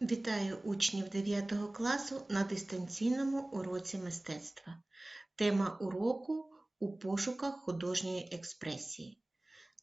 Вітаю учнів 9 класу на дистанційному уроці мистецтва. Тема уроку у пошуках художньої експресії.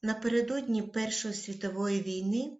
Напередодні Першої світової війни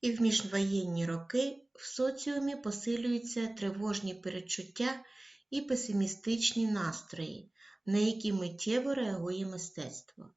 і в міжвоєнні роки в соціумі посилюються тривожні перечуття і песимістичні настрої, на які миттєво реагує мистецтво.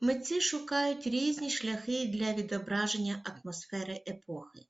Митці шукають різні шляхи для відображення атмосфери епохи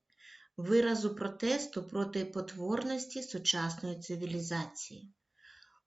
виразу протесту проти потворності сучасної цивілізації.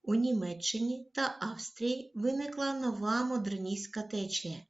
У Німеччині та Австрії виникла нова модерністська течія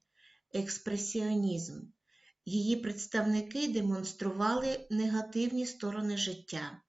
експресіонізм. Її представники демонстрували негативні сторони життя,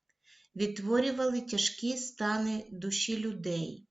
відтворювали тяжкі стани душі людей,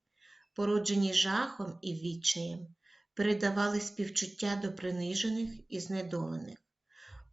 породжені жахом і відчаєм, передавали співчуття до принижених і знедолених.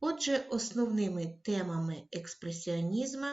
Отже, основними темами експресіонізму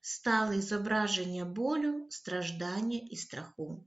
стали зображення болю, страждання і страху,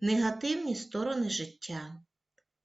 негативні сторони життя,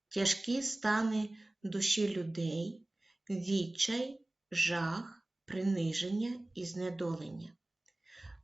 тяжкі стани душі людей, відчай, жах, приниження і знедолення.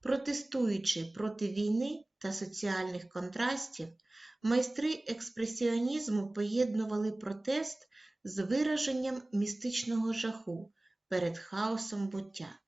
Протестуючи проти війни та соціальних контрастів, майстри експресіонізму поєднували протест з вираженням містичного жаху перед хаосом буття.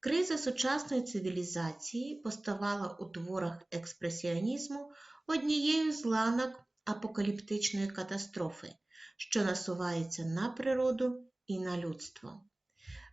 Криза сучасної цивілізації поставала у творах експресіонізму однією з ланок апокаліптичної катастрофи, що насувається на природу і на людство.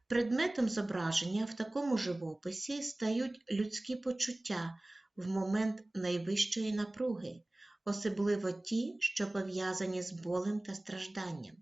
Предметом зображення в такому живописі стають людські почуття в момент найвищої напруги, особливо ті, що пов'язані з болем та стражданням.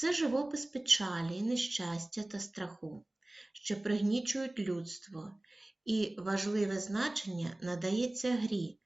Це живопис печалі, нещастя та страху, що пригнічують людство, і важливе значення надається грі,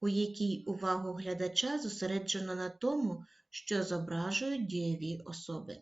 у якій увагу глядача зосереджено на тому, що зображують дієві особи.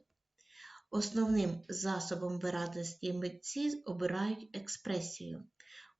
Основним засобом виразності митці обирають експресію.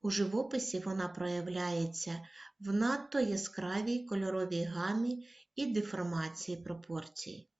У живописі вона проявляється в надто яскравій кольоровій гамі і деформації пропорцій.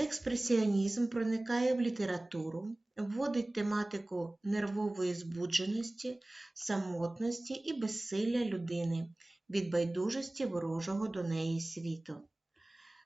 Експресіонізм проникає в літературу, вводить тематику нервової збудженості, самотності і безсилля людини від байдужості ворожого до неї світу.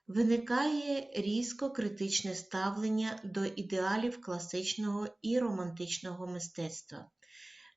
Виникає різко критичне ставлення до ідеалів класичного і романтичного мистецтва,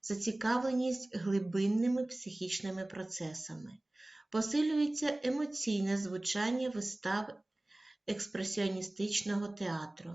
зацікавленість глибинними психічними процесами, посилюється емоційне звучання вистав експресіоністичного театру.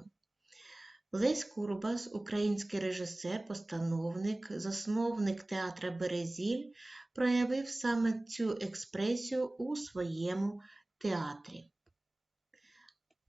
Лесь Курбас, український режисер, постановник, засновник театра Березіль, проявив саме цю експресію у своєму театрі.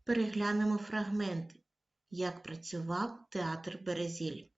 Переглянемо фрагмент, як працював театр Березіль.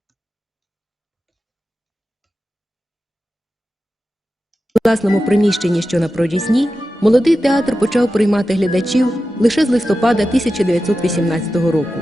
Власному приміщенні, що на прорізні, молодий театр почав приймати глядачів лише з листопада 1918 року.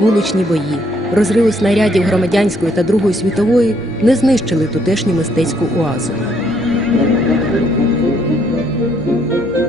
Вуличні бої, розриви снарядів громадянської та Другої світової не знищили тутешню мистецьку оазу.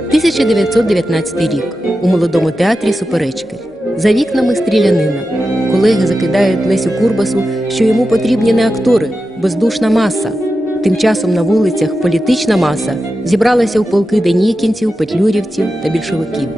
1919 рік. У молодому театрі суперечки. За вікнами стрілянина. Колеги закидають Лесю Курбасу, що йому потрібні не актори, бездушна маса. Тим часом на вулицях політична маса зібралася у полки денікінців, петлюрівців та більшовиків.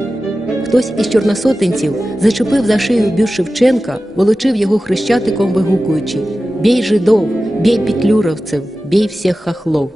Хтось із чорносотенців зачепив за шию бюст Шевченка, волочив його хрещатиком, вигукуючи Бій жидов, бій петлюровців, бій всіх хахлов.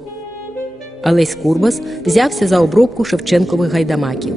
Алесь Курбас взявся за обробку Шевченкових гайдамаків.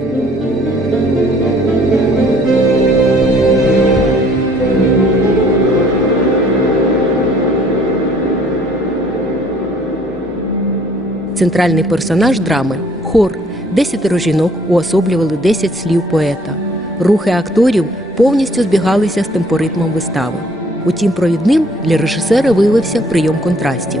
Центральний персонаж драми хор. Десятеро жінок уособлювали 10 слів поета. Рухи акторів повністю збігалися з темпоритмом вистави. Утім, провідним для режисера виявився прийом контрастів.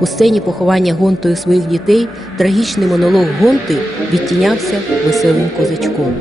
У сцені поховання гонтою своїх дітей трагічний монолог гонти відтінявся веселим козачком.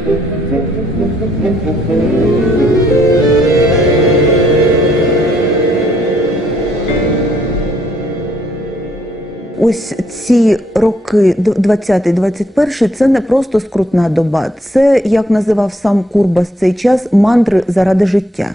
Ось ці роки 20-21 це не просто скрутна доба, це як називав сам Курбас цей час мандри заради життя.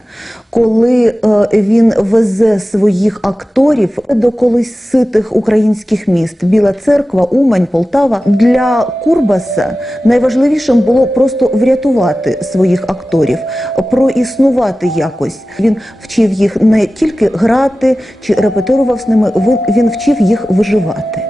Коли е, він везе своїх акторів до колись ситих українських міст Біла Церква, Умань, Полтава. Для Курбаса найважливішим було просто врятувати своїх акторів, проіснувати якось. Він вчив їх не тільки грати чи репетирував з ними, він- вчив їх виживати.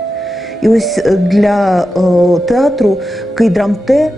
І ось е, для е, театру Київдрамте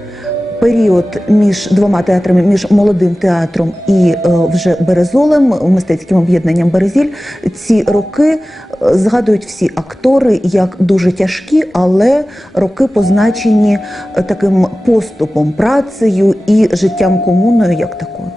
період між двома театрами, між молодим театром і е, вже Березолем, мистецьким об'єднанням Березіль, ці роки е, згадують всі актори як дуже тяжкі, але роки позначені е, таким поступом, працею і життям комуною як такою.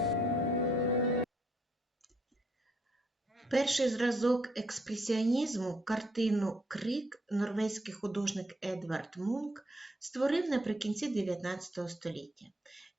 Перший зразок експресіонізму, картину Крик, норвезький художник Едвард Мунк створив наприкінці 19 століття.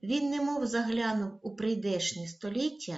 Він немов заглянув у прийдешнє століття,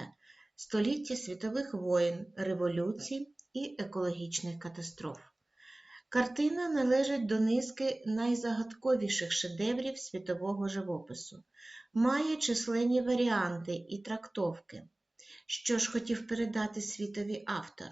століття світових воєн, революцій і екологічних катастроф. Картина належить до низки найзагадковіших шедеврів світового живопису, має численні варіанти і трактовки. Що ж хотів передати світові автор?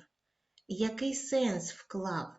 Який сенс вклав?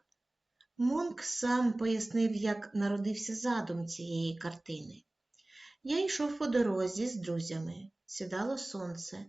Мунк сам пояснив, як народився задум цієї картини. Я йшов по дорозі з друзями, сідало сонце,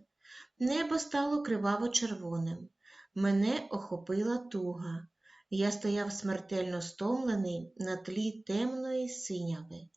небо стало криваво-червоним, мене охопила туга. Я стояв смертельно стомлений на тлі темної синяви.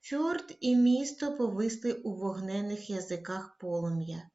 Фьорд і місто повисли у вогнених язиках полум'я.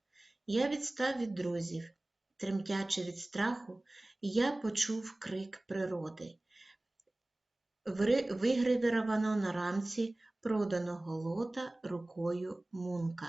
Я відстав від друзів. Тремтячи від страху, я почув крик природи. Вигравіровано на рамці проданого лота рукою Мунка.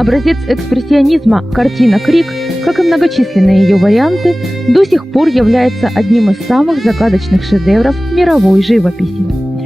Образец экспрессионизма картина «Крик», как и многочисленные ее варианты, до сих пор является одним из самых загадочных шедевров мировой живописи.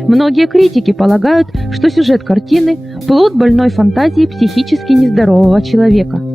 Многие критики полагают, что сюжет картины – плод больной фантазии психически нездорового человека.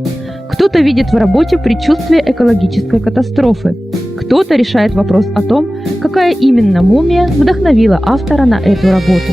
Кто-то видит в работе предчувствие экологической катастрофы, кто-то решает вопрос о том, какая именно мумия вдохновила автора на эту работу.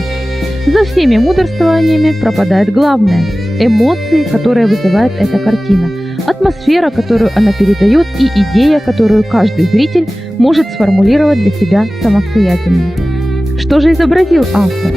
За всеми мудрствованиями пропадает главное – эмоции, которые вызывает эта картина, атмосфера, которую она передает и идея, которую каждый зритель может сформулировать для себя самостоятельно. Что же изобразил автор?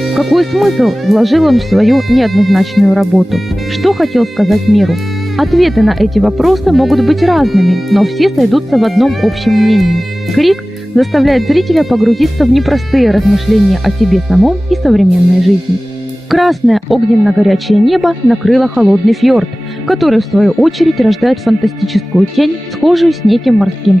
Какой смысл вложил он в свою неоднозначную работу? Что хотел сказать миру? Ответы на эти вопросы могут быть разными, но все сойдутся в одном общем мнении. Крик заставляет зрителя погрузиться в непростые размышления о себе самом и современной жизни. Красное огненно-горячее небо накрыло холодный фьорд, который в свою очередь рождает фантастическую тень, схожую с неким морским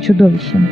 чудовищем.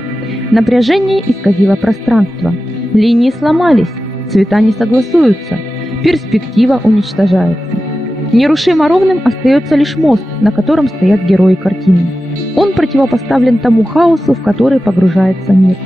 Напряжение исказило пространство. Линии сломались, цвета не согласуются, перспектива уничтожается. Нерушимо ровным остается лишь мост, на котором стоят герои картины. Он противопоставлен тому хаосу, в который погружается мир.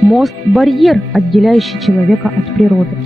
Мост – барьер, отделяющий человека от природы.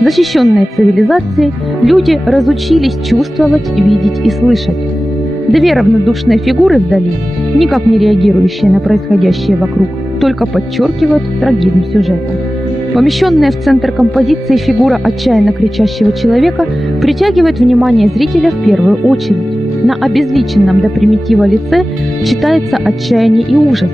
Защищенные цивилизацией, люди разучились чувствовать, видеть и слышать. Две равнодушные фигуры вдали, никак не реагирующие на происходящее вокруг, только подчеркивают трагизм сюжета. Помещенная в центр композиции фигура отчаянно кричащего человека притягивает внимание зрителя в первую очередь. На обезличенном до примитива лице читается отчаяние и ужас,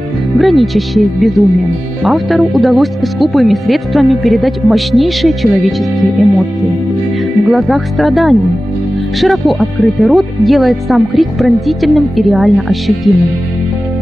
граничащие с безумием. Автору удалось скупыми средствами передать мощнейшие человеческие эмоции. В глазах страдания. Широко открытый рот делает сам крик пронзительным и реально ощутимым.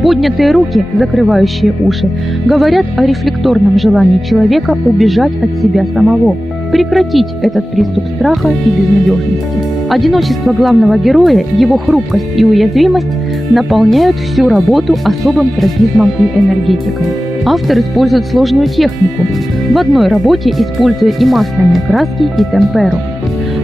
Поднятые руки, закрывающие уши, говорят о рефлекторном желании человека убежать от себя самого, прекратить этот приступ страха и безнадежности. Одиночество главного героя, его хрупкость и уязвимость наполняют всю работу особым трагизмом и энергетикой. Автор использует сложную технику, в одной работе используя и масляные краски, и темперу.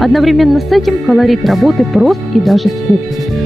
Одновременно с этим колорит работы прост и даже скуп.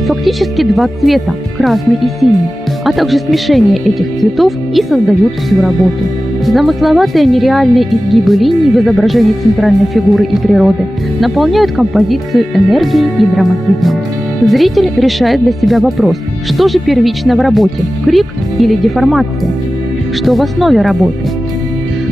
Фактически два цвета – красный и синий, а также смешение этих цветов и создают всю работу. Замысловатые нереальные изгибы линий в изображении центральной фигуры и природы наполняют композицию энергией и драматизмом. Зритель решает для себя вопрос, что же первично в работе – крик или деформация? Что в основе работы?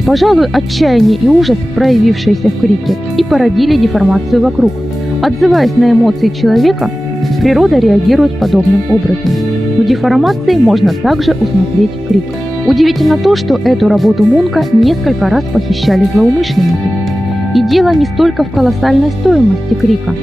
Пожалуй, отчаяние и ужас, проявившиеся в крике, и породили деформацию вокруг. Отзываясь на эмоции человека, Природа реагирует подобным образом. В деформации можно также усмотреть крик. Удивительно то, что эту работу Мунка несколько раз похищали злоумышленники. И дело не столько в колоссальной стоимости крика.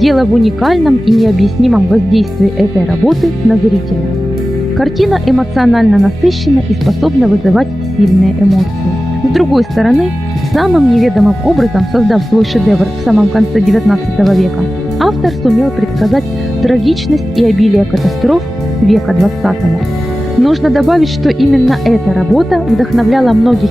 Дело в уникальном и необъяснимом воздействии этой работы на зрителя. Картина эмоционально насыщена и способна вызывать сильные эмоции. С другой стороны, самым неведомым образом создав свой шедевр в самом конце XIX века, автор сумел предсказать трагичность и обилие катастроф века XX. Нужно добавить, что именно эта работа вдохновляла многих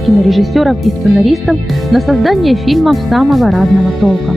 кинорежиссеров и сценаристов на создание фильмов самого разного толка.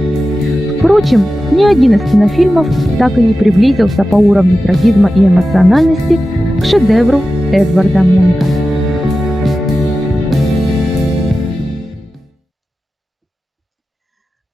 Впрочем, ни один из кинофильмов так и не приблизился по уровню трагизма и эмоциональности к шедевру Эдварда Мунка.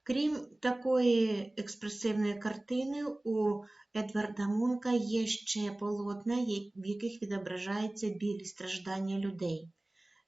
Крім такої експресивної картини, у Едварда Мунка є ще полотна, в яких відображається біль страждання людей.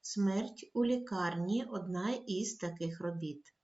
Смерть у лікарні одна із таких робіт.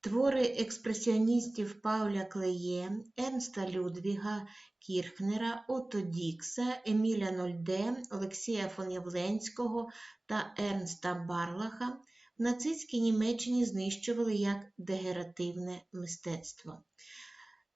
Твори експресіоністів Пауля Клеє, Ернста Людвіга Кірхнера, Отто Дікса, Еміля Нольде, Олексія фон Явленського та Ернста Барлаха в нацистській Німеччині знищували як дегеративне мистецтво.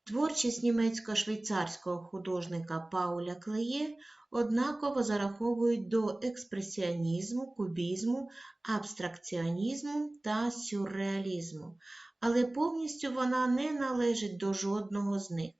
Творчість німецько-швейцарського художника Пауля Клеє однаково зараховують до експресіонізму, кубізму, абстракціонізму та сюрреалізму, але повністю вона не належить до жодного з них.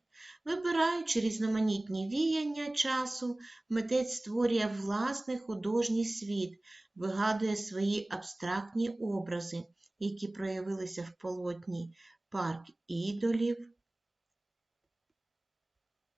Вибираючи різноманітні віяння часу, митець створює власний художній світ, вигадує свої абстрактні образи, які проявилися в полотні Парк ідолів,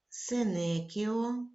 Сенекіо.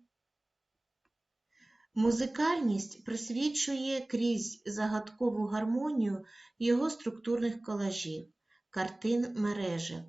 Музикальність присвічує крізь загадкову гармонію його структурних колажів, картин мережев.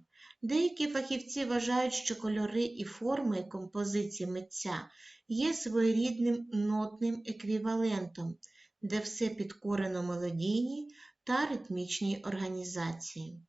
Деякі фахівці вважають, що кольори і форми композиції митця є своєрідним нотним еквівалентом, де все підкорено мелодійній та ритмічній організації.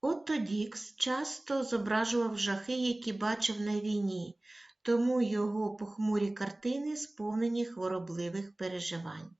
Отто Дікс часто зображував жахи, які бачив на війні, тому його похмурі картини сповнені хворобливих переживань.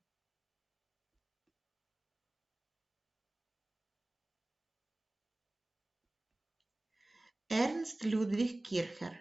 Ернст Людвіг Кірхер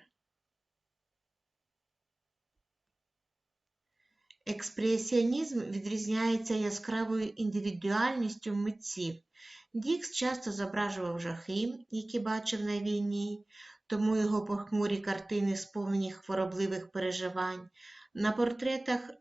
Експресіонізм відрізняється яскравою індивідуальністю митців. Дікс часто зображував жахи, які бачив на війні, тому його похмурі картини сповнені хворобливих переживань. На портретах е,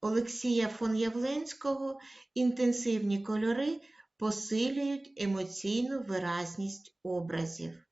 Олексія фон Явленського інтенсивні кольори посилюють емоційну виразність образів.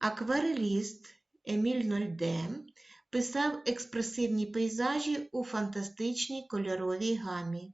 Аквареліст Еміль Нольде писав експресивні пейзажі у фантастичній кольоровій гамі.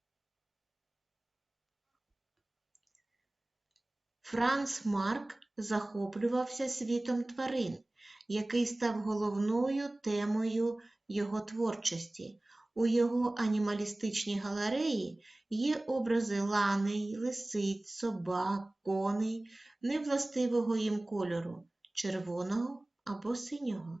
Франц Марк захоплювався світом тварин, який став головною темою його творчості. У його анімалістичній галереї є образи ланей, лисиць, собак, коней, невластивого їм кольору червоного або синього.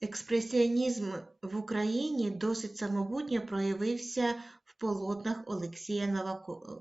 Експресіонізм в Україні досить самобутньо проявився в полотнах Олексія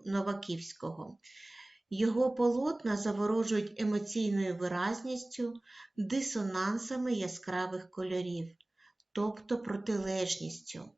Новаківського. Його полотна заворожують емоційною виразністю, дисонансами яскравих кольорів, тобто протилежністю.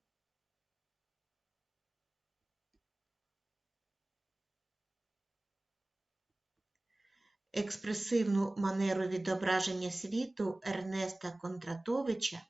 Експресивну манеру відображення світу Ернеста Кондратовича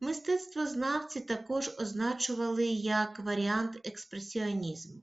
мистецтвознавці також означували як варіант експресіонізму.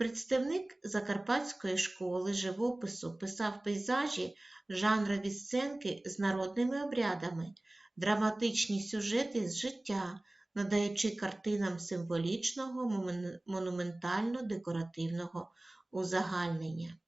Представник Закарпатської школи живопису писав пейзажі жанрові сценки з народними обрядами, драматичні сюжети з життя, надаючи картинам символічного монументально-декоративного узагальнення.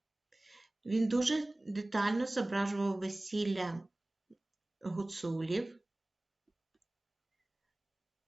Він дуже детально зображував весілля гуцулів,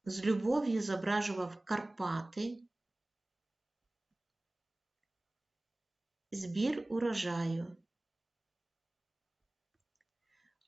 з любов'ю зображував Карпати, збір урожаю.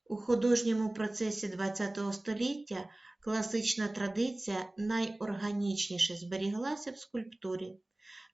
У художньому процесі ХХ століття класична традиція найорганічніше зберіглася в скульптурі.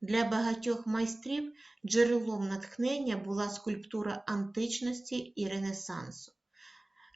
Для багатьох майстрів джерелом натхнення була скульптура античності і Ренесансу.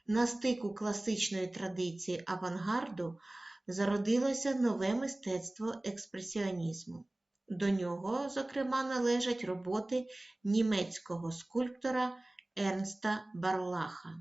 На стику класичної традиції авангарду зародилося нове мистецтво експресіонізму. До нього, зокрема, належать роботи німецького скульптора Ернста Барлаха.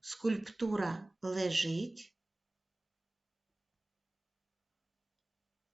Скульптура лежить.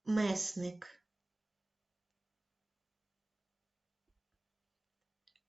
Месник.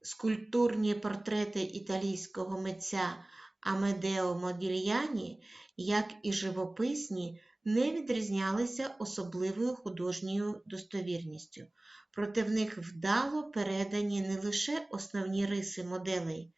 Скульптурні портрети італійського митця Амедео Модільяні, як і живописні, не відрізнялися особливою художньою достовірністю, проте в них вдало передані не лише основні риси моделей,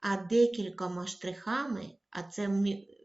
а декількома штрихами, а це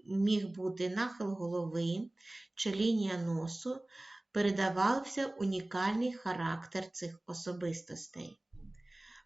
міг бути нахил голови чи лінія носу, передавався унікальний характер цих особистостей.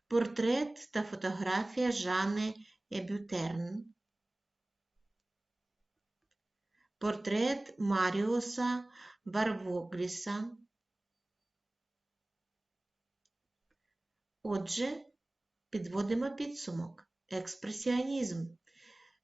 Портрет та фотографія Жанни Ебютерн. Портрет Маріуса Варвогліса. Отже, підводимо підсумок. Експресіонізм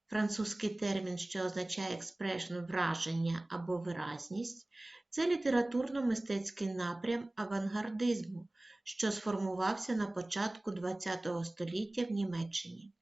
французький термін, що означає expression, враження або виразність, це літературно-мистецький напрям авангардизму, що сформувався на початку ХХ століття в Німеччині.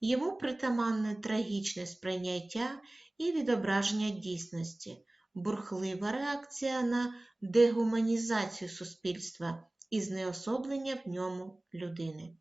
Йому притаманне трагічне сприйняття і відображення дійсності, бурхлива реакція на дегуманізацію суспільства і знеособлення в ньому людини.